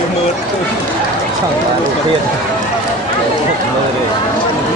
มือมือช่างมือเพี้ยนมือเลย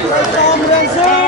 Brasil!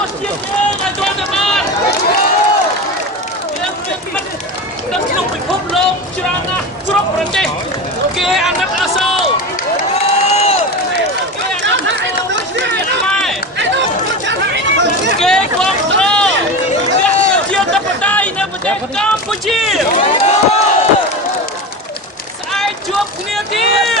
Dim!